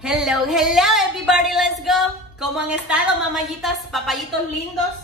Hello, hello everybody, let's go. ¿Cómo han estado, mamayitas, papayitos lindos?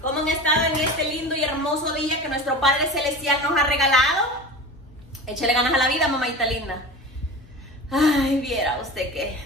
¿Cómo han estado en este lindo y hermoso día que nuestro Padre Celestial nos ha regalado? Échale ganas a la vida, mamayita linda. Ay, viera usted que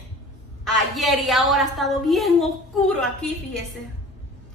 ayer y ahora ha estado bien oscuro aquí, fíjese.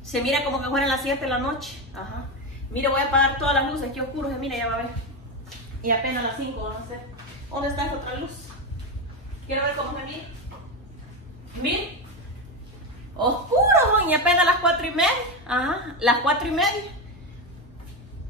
Se mira como que fueran las 7 de la noche. Ajá. Mire, voy a apagar todas las luces, qué oscuro se mira, ya va a ver. Y apenas las 5, no sé. ¿Dónde está esa otra luz? Quiero ver cómo se mira. Mire. Oscuro, y apenas las 4 y media. Ajá, las 4 y media.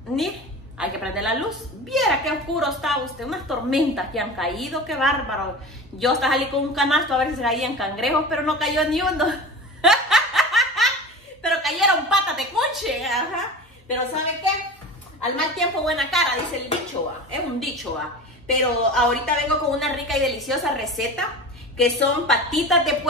Mire, hay que prender la luz. Viera qué oscuro está usted. Unas tormentas que han caído, qué bárbaro. Yo hasta salí con un canasto a ver si se caían cangrejos, pero no cayó ni uno. pero cayeron patas de coche. Ajá. Pero ¿sabe qué? Al mal tiempo buena cara, dice el dicho, ¿va? es un dicho. ¿va? Pero ahorita vengo con una rica y deliciosa receta que son patitas de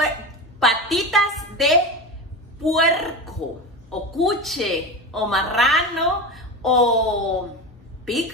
patitas de puerco o cuche o marrano o pig.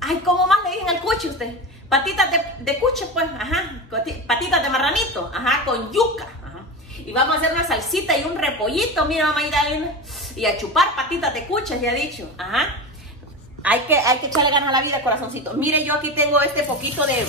Ay, ¿cómo más le dicen al cuche usted? Patitas de, cuche, pues, ajá. Patitas de marranito, ajá, con yuca. Y vamos a hacer una salsita y un repollito, mira, mamá y a chupar patitas de cuches, ya he dicho. Ajá. Hay que, hay que echarle ganas a la vida, corazoncito. Mire, yo aquí tengo este poquito de,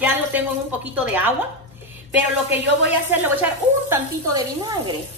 ya lo tengo en un poquito de agua. Pero lo que yo voy a hacer, le voy a echar un tantito de vinagre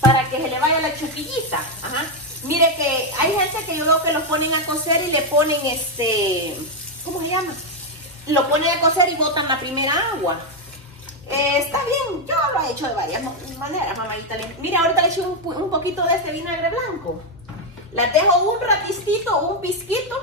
para que se le vaya la chuquillita. Ajá. Mire que hay gente que yo veo que lo ponen a cocer y le ponen este, ¿cómo se llama? Lo ponen a cocer y botan la primera agua. Eh, está bien, yo lo he hecho de varias maneras, mamadita. Mira, ahorita le echo un, un, poquito de este vinagre blanco. La dejo un ratistito, un pisquito,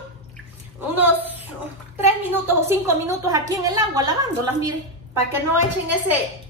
unos tres minutos o cinco minutos aquí en el agua lavándolas, mire, para que no echen ese,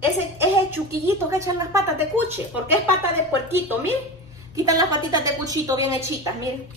ese, ese chuquillito que echan las patas de cuche, porque es pata de puerquito, mire. Quitan las patitas de cuchito bien hechitas, mire.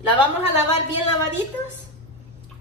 La vamos a lavar bien lavaditas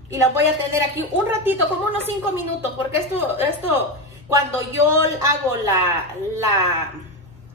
y la voy a tener aquí un ratito, como unos 5 minutos, porque esto, esto, cuando yo hago la, la,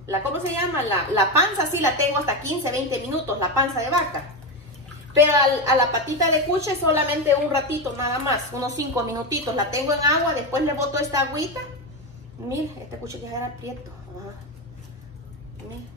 la ¿cómo se llama? La, la panza, sí la tengo hasta 15, 20 minutos, la panza de vaca. Pero a la patita de cuche solamente un ratito, nada más, unos 5 minutitos. La tengo en agua, después le boto esta agüita. Mire, este cuche ya era prieto.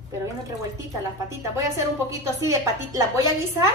pero viene revueltita las patitas. Voy a hacer un poquito así de patita, las voy a guisar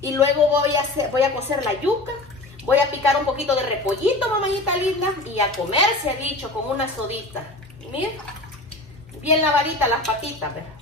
y luego voy a, hacer, voy a cocer la yuca. Voy a picar un poquito de repollito, mamayita linda. Y a comer, se ha dicho, con una sodita. Miren, bien lavadita las patitas, ¿verdad?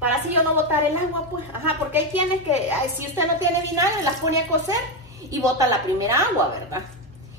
Para así yo no botar el agua, pues. Ajá, porque hay quienes que, si usted no tiene vinagre, las pone a cocer y bota la primera agua, ¿verdad?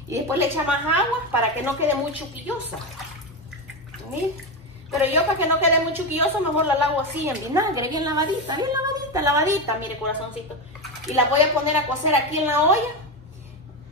Y después le echa más agua para que no quede muy chuquillosa. Miren. Pero yo para que no quede muy chuquilloso, mejor la lavo así en vinagre, bien lavadita, bien lavadita, lavadita, mire corazoncito. Y la voy a poner a cocer aquí en la olla.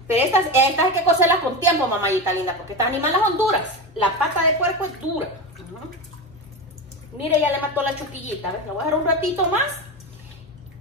Pero estas, estas hay que cocerlas con tiempo, mamayita linda, porque estas animales son duras. La pata de puerco es dura. Mire, ya le mató la chuquillita, ¿ves? La voy a dejar un ratito más.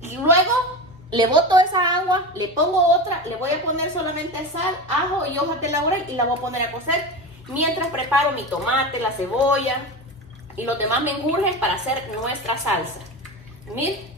Y luego le boto esa agua, le pongo otra, le voy a poner solamente sal, ajo y hojas de laurel y la voy a poner a cocer mientras preparo mi tomate, la cebolla, y los demás menjurjes para hacer nuestra salsa. Miren,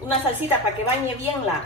una salsita para que bañe bien la,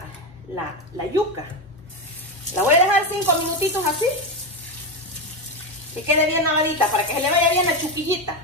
la, yuca. La voy a dejar cinco minutitos así. Que quede bien lavadita para que se le vaya bien la chuquillita.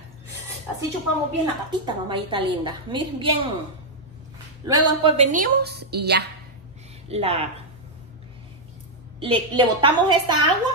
Así chupamos bien la patita, mamadita linda. Miren, bien. Luego después venimos y ya. La, le, botamos esta agua,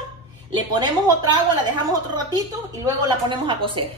le ponemos otra agua, la dejamos otro ratito y luego la ponemos a cocer.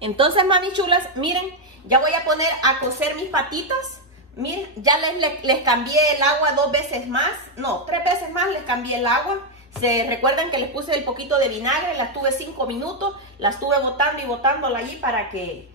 Entonces, mami chulas, miren, ya voy a poner a cocer mis patitas. Miren, ya les, les, cambié el agua dos veces más. No, tres veces más les cambié el agua. Se recuerdan que les puse el poquito de vinagre, las tuve cinco minutos, las tuve botando y botándola allí para que,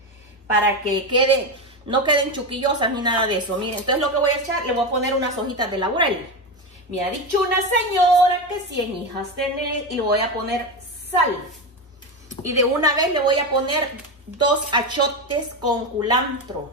para que queden, no queden chuquillosas ni nada de eso. Miren, entonces lo que voy a echar, le voy a poner unas hojitas de laurel. Me ha dicho una señora que 100 hijas tiene y le voy a poner sal. Y de una vez le voy a poner dos achotes con culantro.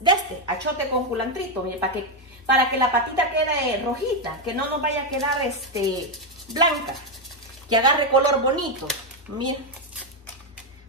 De este, achote con culantrito, mire, para que, para que la patita quede rojita, que no nos vaya a quedar este, blanca, que agarre color bonito. Miren,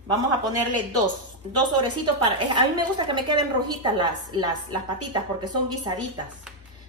vamos a ponerle dos, dos sobrecitos para... A mí me gusta que me queden rojitas las, las, las patitas porque son guisaditas.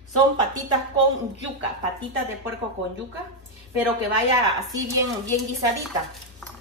Son patitas con yuca, patitas de puerco con yuca. pero que vaya así bien, bien guisadita.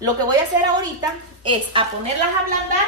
Lo que voy a hacer ahorita es a ponerlas a ablandar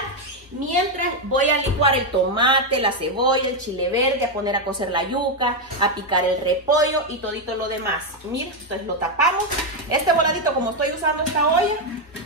mientras voy a licuar el tomate, la cebolla, el chile verde, a poner a cocer la yuca, a picar el repollo y todito lo demás. Miren, entonces lo tapamos. Este voladito, como estoy usando esta olla,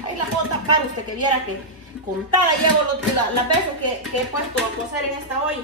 ahí la puedo tapar, usted que viera que contada llevo las veces que, que, he puesto a cocer en esta olla.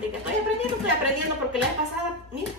De que estoy aprendiendo, estoy aprendiendo porque la vez pasada, miren,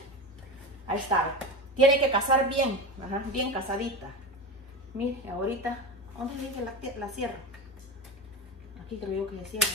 ahí está. Tiene que cazar bien, bien casadita. Mire, ahorita, ¿dónde dice la, la cierro? Aquí creo yo que se cierra.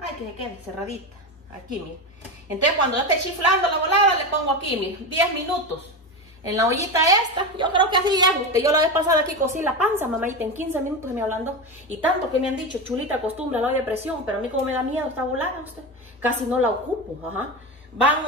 Ay, que se quede cerradita. Aquí, mire. Entonces, cuando esté chiflando la volada, le pongo aquí, mire, 10 minutos. En la ollita esta, yo creo que así ya usted. Yo la vez pasada aquí cocí la panza, mamadita, en 15 minutos me hablando. Y tanto que me han dicho, chulita, acostumbra la olla de presión, pero a mí como me da miedo esta volada, usted. Casi no la ocupo, ajá. Van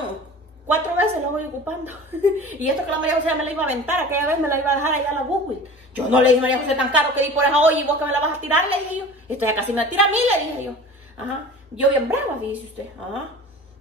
Cuatro veces lo voy ocupando. y esto que la María José me la iba a aventar, aquella vez me la iba a dejar allá a la Google. Yo no le dije, María José, tan caro que di por esa olla y vos que me la vas a tirar, le dije yo. Esto ya casi me tira a mí, le dije yo. Ajá. Yo bien brava, dice usted. Ajá.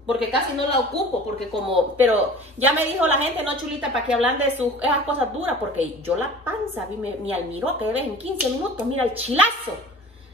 Porque casi no la ocupo, porque como, pero ya me dijo la gente, no chulita, para que hablan de sus, esas cosas duras, porque yo la panza, vi, me, me almiró, que ves en 15 minutos, mira el chilazo.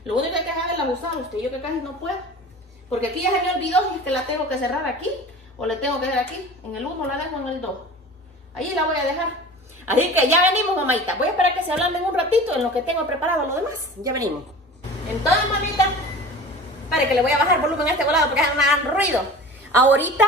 Lo único que hay que hacer es la usar usted, yo que casi no puedo. Porque aquí ya se me olvidó que la tengo que cerrar aquí. O le tengo que dejar aquí. En el 1 la dejo en el 2. Ahí la voy a dejar. Así que ya venimos, mamadita. Voy a esperar que se en un ratito en lo que tengo preparado lo demás. Ya venimos. Entonces, mamita, para que le voy a bajar el volumen a este volado porque hace un ruido. Ahorita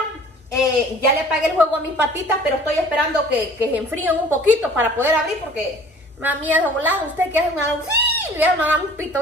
eh, ya le pagué el juego a mis patitas, pero estoy esperando que, que se enfríen un poquito para poder abrir porque, mami, es volado. Usted que hace una... ¡Sí! Le un pito,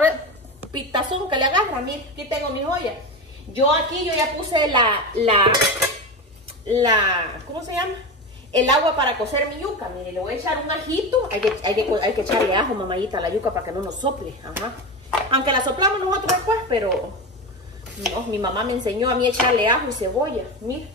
pitazón que le agarra. Mí, aquí tengo mi joya. Yo aquí yo ya puse la, la, la, ¿cómo se llama? El agua para cocer mi yuca. Mire, le voy a echar un ajito. Hay que, hay que, hay que echarle ajo, mamadita, a la yuca para que no nos sople. Ajá. Aunque la soplamos nosotros después, pero no, mi mamá me enseñó a mí echarle ajo y cebolla. Mire,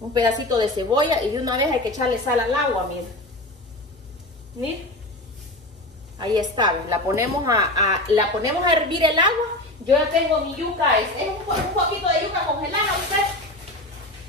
un pedacito de cebolla y de una vez hay que echarle sal al agua, mire. Mire. Ahí está, la ponemos a, la ponemos a hervir el agua. Yo ya tengo mi yuca, es, es un, un poquito de yuca congelada, usted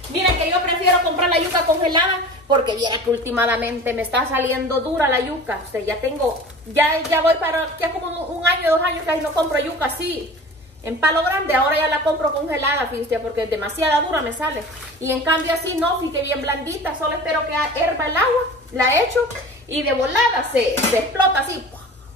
Miren que yo prefiero comprar la yuca congelada porque viera que últimamente me está saliendo dura la yuca. O ya tengo, ya, ya voy para, ya como un, año, dos años que no compro yuca así, en palo grande. Ahora ya la compro congelada, fíjate, porque demasiada dura me sale. Y en cambio así no, fíjate, bien blandita. Solo espero que herva el agua, la echo y de volada se, se explota así,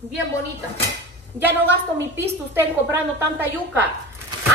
bien bonita. Ya no gasto mi pisto usted comprando tanta yuca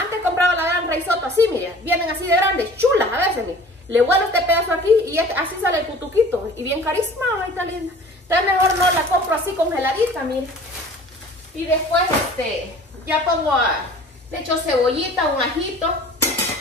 antes compraba la gran raizota así, mire, vienen así de grandes, chulas a veces, mire. Le vuelo este pedazo aquí y así sale el cutuquito. Y bien carísima, ahí está linda. Entonces mejor no la compro así congeladita, mire. Y después, este, ya pongo, a, le echo cebollita, un ajito.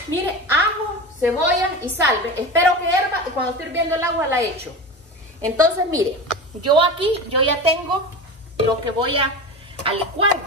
Mire, ajo, cebolla y sal. Espero que herva y cuando esté hirviendo el agua la echo. Entonces, mire, yo aquí, yo ya tengo lo que voy a, a licuar.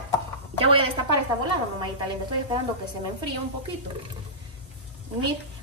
Ya voy a destapar esta bolada, mamadita linda. Estoy esperando que se me enfríe un poquito.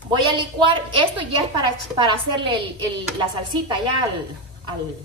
voy a licuar. Esto ya es para, para hacerle la salsita ya al,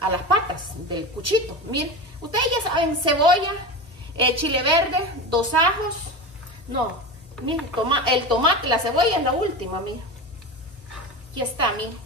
a las patas del cuchito. Miren, ustedes ya saben, cebolla, eh, chile verde, dos ajos. No, miren, el tomate, la cebolla es la última, miren. Aquí está, miren.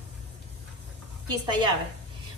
Aquí está ya,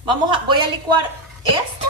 Vamos a, voy a licuar esto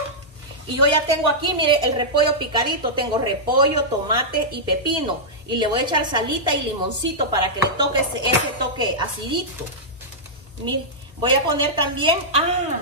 y yo ya tengo aquí, mire, el repollo picadito. Tengo repollo, tomate y pepino. Y le voy a echar salita y limoncito para que le toque ese, toque acidito. Mire, voy a poner también, ah,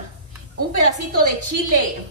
un pedacito de chile,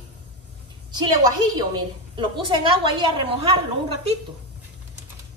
chile guajillo, mire. Lo puse en agua ahí a remojarlo un ratito.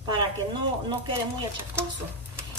Para que no, no quede muy achacoso.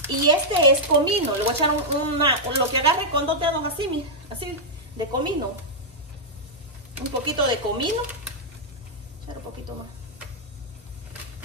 Y este es comino. Le voy a echar una, lo que agarre con dos dedos así, mire, así, de comino un poquito de comino. Un poquito más.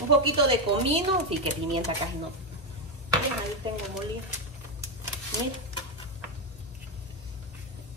Un poquito de comino. y que pimienta casi no. ahí tengo.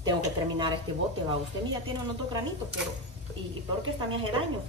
Tengo que terminar este bote, va. Usted mira, tiene un otro granito, pero... Y, peor que está me hace daño.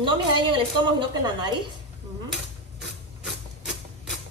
No me daño en el estómago, sino que en la nariz.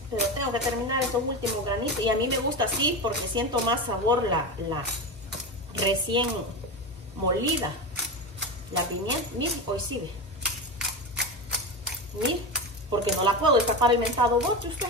Pero tengo que terminar esos últimos granitos. Y a mí me gusta así porque siento más sabor la, la, recién molida. La pimienta, miren, hoy sí ve. Miren, porque no la puedo, está pavimentado bote usted.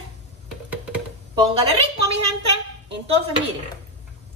Póngale rico, mi gente. Entonces, mire,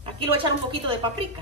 aquí le voy a echar un poquito de paprika.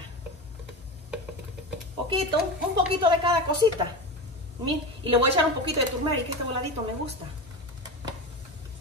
Poquito, un, poquito de cada cosita. Mire, y le voy a echar un poquito de turmeric, que este voladito me gusta.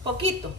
Poquito.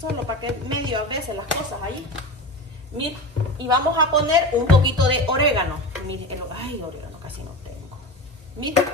Solo para que medio a veces las cosas ahí. Y vamos a poner un poquito de orégano. Mire, el, ay, orégano casi no tengo. Mire,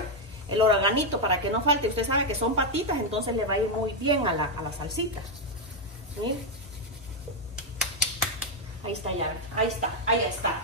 el oreganito para que no falte. Usted sabe que son patitas, entonces le va a ir muy bien a la, a la salsita. Mire. Ahí está ya, ahí está, ahí está.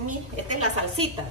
Mire, esta es la salsita.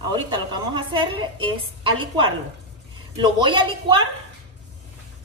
Ahorita lo que vamos a hacerle es a licuarlo. Lo voy a licuar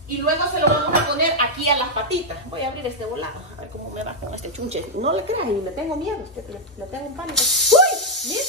y luego se lo vamos a poner aquí a las patitas. Voy a abrir este volado, a ver cómo me va con este chunche. No le creas, le tengo miedo, le, le tengo un pánico. ¡Uy! ¿Mire?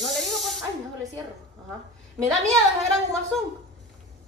No le digo pues, ay, no le cierro. Ajá. Me da miedo ese gran humazón.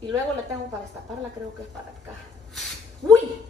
Y luego le tengo para destaparla, creo que es para acá. ¡Uy!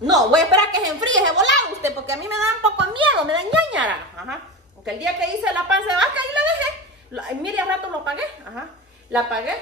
No, voy a esperar que se enfríe ese volado usted, porque a mí me da un poco de miedo, me da ñañara. Ajá. Porque el día que hice la panza de vaca, ahí la dejé. La, mire, rato lo apagué. Ajá. La apagué.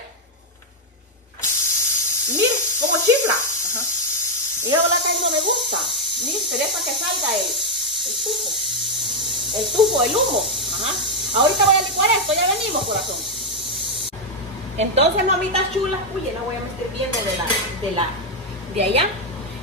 Mire, como chifla. Ajá. Y la volata no me gusta. Mire, pero es para que salga el, el tufo. El tufo, el humo. Ajá. Ahorita voy a licuar esto, ya venimos, corazón. Entonces, mamitas chulas, uy, la voy a meter bien de la, de la, de allá.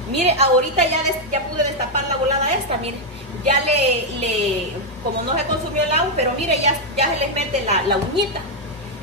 Mire, ahorita ya, des, ya pude destapar la volada esta, mire. Ya le, le, como no se consumió el agua, pero mire, ya, ya se les mete la, la uñita.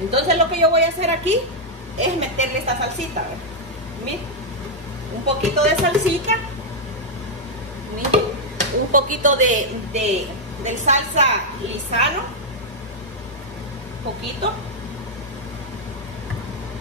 Entonces lo que yo voy a hacer aquí es meterle esta salsita, ¿verdad? Mire, un poquito de salsita. Mire, un poquito de, de, salsa lisano. Poquito.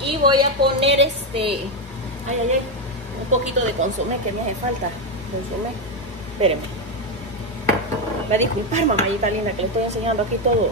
Y voy a poner este, ay, ay, ay, un poquito de consomé que me hace falta. Consomé. Espérenme. Me disculpar, mamayita linda, que le estoy enseñando aquí todo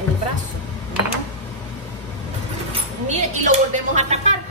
en el brazo. Mire, y lo volvemos a tapar.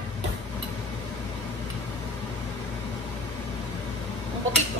Un poquito.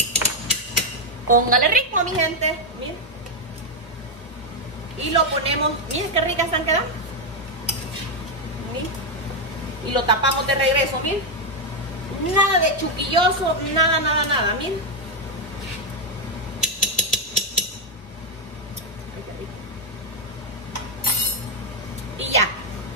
Póngale ritmo, mi gente. Mire. Y lo ponemos. Miren qué ricas están quedando. Mire. Y lo tapamos de regreso, miren. Nada de chuquilloso, nada, nada, nada, miren. Y ya,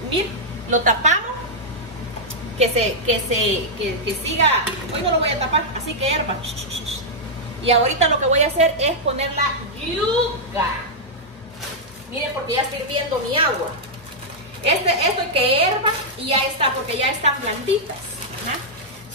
miren, lo tapamos. Que se, que se, que, que siga. Hoy no lo voy a tapar, así que herba. Y ahorita lo que voy a hacer es poner la yuca. Miren, porque ya está hirviendo mi agua. Este, esto hay que herba y ya está, porque ya están blanditas.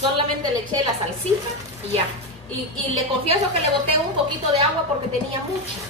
Solamente le eché la salsita y ya. Y, le confieso que le boté un poquito de agua porque tenía mucha.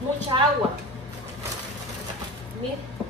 Mucha agua. Miren.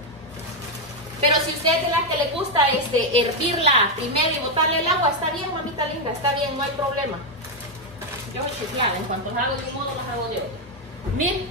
Pero si usted es de las que le gusta este, hervirla primero y botarle el agua, está bien, mamita linda, está bien, no hay problema. Yo chiflada, en cuanto hago de un modo, las hago de otro. Miren,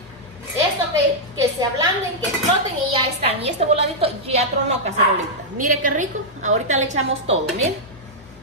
esto que, que se ablanden, que exploten y ya están. Y este voladito ya tronó cacerolita. Mire qué rico, ahorita le echamos todo, miren.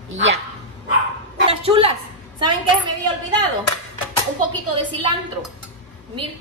Y ya. Las chulas, ¿saben qué me había olvidado? Un poquito de cilantro. Miren,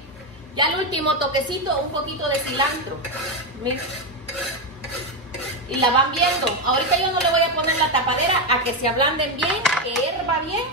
ya el último toquecito, un poquito de cilantro. Miren y la van viendo. Ahorita yo no le voy a poner la tapadera a que se ablanden bien, que herva bien.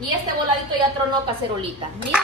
Y este voladito ya tronó cacerolita. Mira,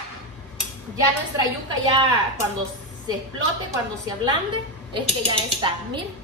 ya nuestra yuca ya cuando se explote, cuando se ablande, es que ya está. Miren,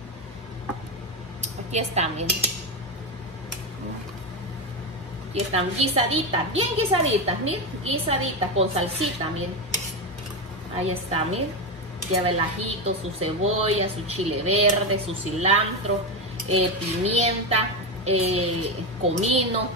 aquí está, miren. Aquí están guisaditas, bien guisaditas, miren, guisaditas con salsita, miren. Ahí está, miren lleva el su cebolla, su chile verde, su cilantro, eh, pimienta, eh, comino,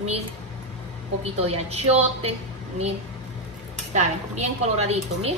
un poquito de achote, mil, está bien coloradito, mil,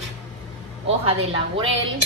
hoja de laurel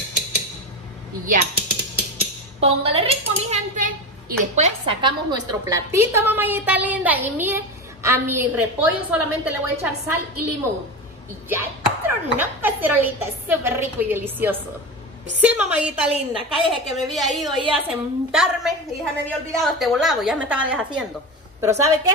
y ya. Póngale ritmo, mi gente. Y después sacamos nuestro platito, mamayita linda. Y mire, a mi repollo solamente le voy a echar sal y limón. Y ya tronó cacerolita, súper rico y delicioso. Sí, mamayita linda, cállese que me había ido ahí a sentarme y ya me había olvidado este volado, ya me estaba deshaciendo. Pero ¿sabe qué?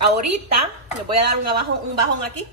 Ahorita le voy a dar un bajón, un bajón aquí.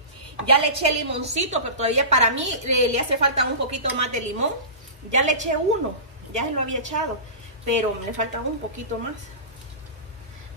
Ya le eché limoncito, pero todavía para mí le, le hace falta un poquito más de limón. Ya le eché uno, ya se lo había echado. pero le falta un poquito más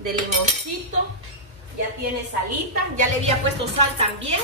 de limoncito. Ya tiene salita, ya le había puesto sal también.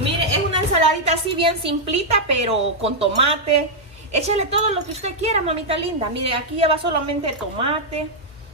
Mire, es una ensaladita así bien simplita, pero con tomate. Échale todo lo que usted quiera, mamita linda. Mire, aquí lleva solamente tomate.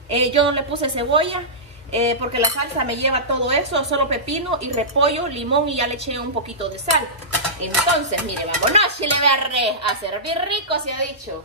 Eh, yo no le puse cebolla, eh, porque la salsa me lleva todo eso, solo pepino y repollo, limón y ya le eché un poquito de sal. Entonces, mire, vámonos, chile verde, a servir rico, se ha dicho.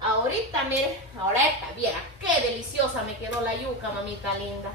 Ahorita, mire, ahorita, bien, qué deliciosa me quedó la yuca, mamita linda.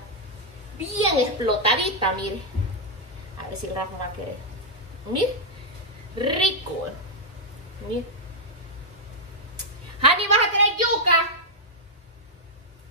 Bien explotadita, mire. A ver si Rafa va a querer. Mire, rico. Mire. Hani, ¿vas a querer yuca?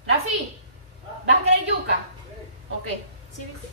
Rafi, ¿vas a querer yuca? Ok, sí, dice.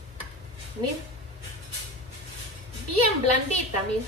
Mira. Bien blandita, mira.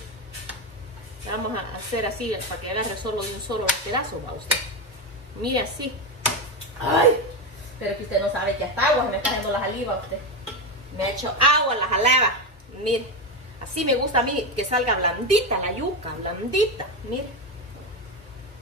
Vamos a hacer así para que agarre solo de un solo pedazo, va usted. Mire así. Ay, pero que usted no sabe que hasta agua me está haciendo la saliva usted. Me ha hecho agua la jalaba. Mire, así me gusta a mí que salga blandita la yuca, blandita. Mire.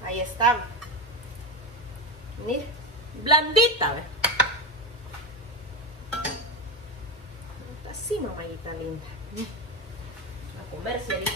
Ahí está. Mire blandita, ¿ves? Así, mamayita linda. A comer, sería.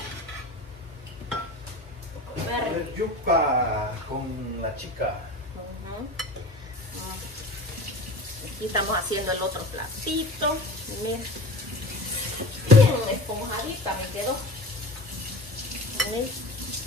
A comer. yuca con la chica. Uh -huh. Aquí estamos haciendo el otro platito. Mira. Bien esponjadita me quedó. Mira.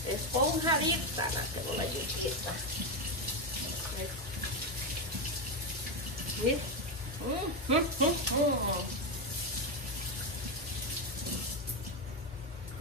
Esponjadita la quedó la yuquita.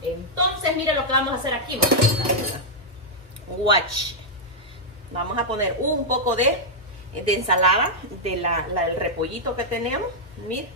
Entonces, mire lo que vamos a hacer aquí. Watch. Vamos a poner un poco de, de ensalada del de repollito que tenemos. Mire.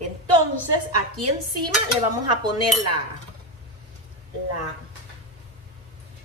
Entonces, aquí encima le vamos a poner la, la,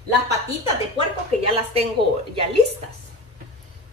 las patitas de puerco que ya las tengo ya listas.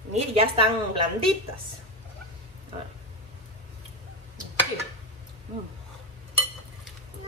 Mire, ya están blanditas.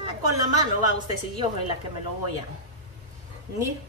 Ah, con la mano va usted, si yo soy la que me lo voy a... Mire,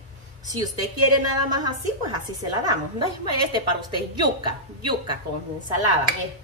si usted quiere nada más así, pues así se la damos. Este para usted, yuca, yuca con ensalada, mire.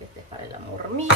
Este es para el amor mío.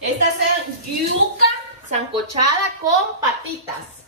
Esta es yuca sancochada con patitas.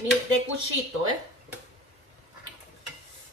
Mire, de cuchito, ¿eh?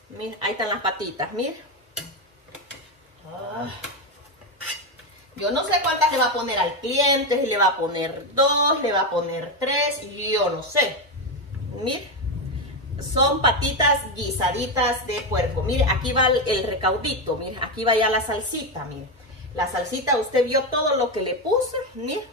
Mira, ahí están las patitas, mira. Ah. Yo no sé cuántas le va a poner al cliente, le va a poner dos, le va a poner tres, yo no sé. Mire, son patitas guisaditas de puerco. Mire, aquí va el, recaudito, mire, aquí va ya la salsita, mire. La salsita, usted vio todo lo que le puse, mire.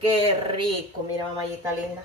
Qué rico, mira, mamayita linda.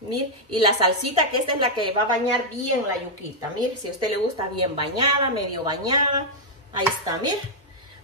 Mire, y la salsita, que esta es la que va a bañar bien la yuquita. Mire, si a usted le gusta bien bañada, medio bañada. Ahí está, mire.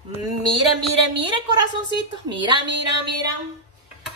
Mire, mire, mire, corazoncitos. Mira, mira, mira.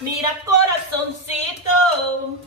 Mira, corazoncito.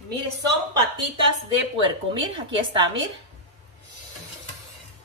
Mire, son patitas de puerco. Mire, aquí está, mire.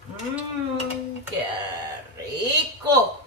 Mmm, qué rico.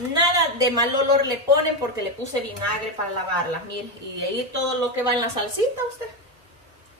Nada de mal olor le ponen porque le puse vinagre para lavarlas. Mire, y de ahí todo lo que va en la salsita, usted.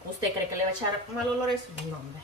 ¿Usted cree que le va a echar mal olor eso? No, hombre.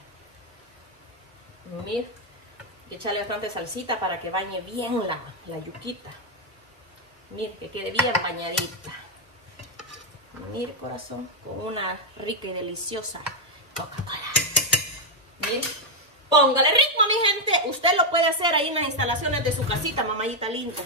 Mire, echarle bastante salsita para que bañe bien la, la yuquita. Mire, que quede bien bañadita. Mire, corazón, con una rica y deliciosa Coca-Cola. Mire. Póngale ritmo, mi gente. Usted lo puede hacer ahí en las instalaciones de su casita, mamayita linda.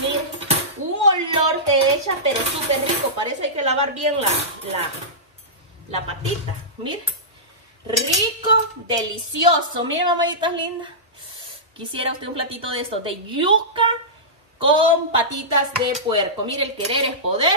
Miren, un olor te echa, pero súper rico. Parece hay que lavar bien la, la, la patita. Mire. Rico, delicioso. Miren, mamayitas lindas. Quisiera usted un platito de estos, de yuca con patitas de puerco. Mire, el querer es poder.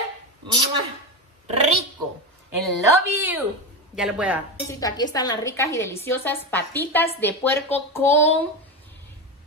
Rico. And love you. Ya les voy a dar. Aquí están las ricas y deliciosas patitas de puerco con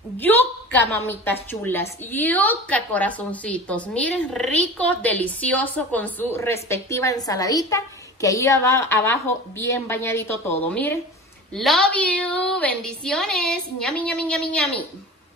yuca, mamitas chulas. Yuca, corazoncitos. Miren, rico, delicioso con su respectiva ensaladita. Que ahí va abajo bien bañadito todo. Miren. Love you. Bendiciones. ñami, ñami, ñami, ñami.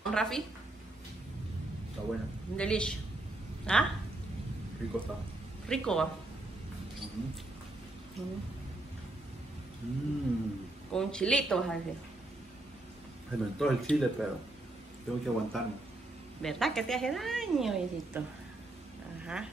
Rafi. Está bueno. Delicio. ¿Ah? Rico está. Rico va. Mmm. Con un chilito, decir. Se me entró el chile, pero tengo que aguantarme. ¿Verdad que te hace daño, hijito? Ajá.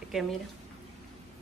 Es que mira,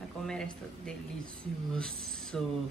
a comer esto delicioso.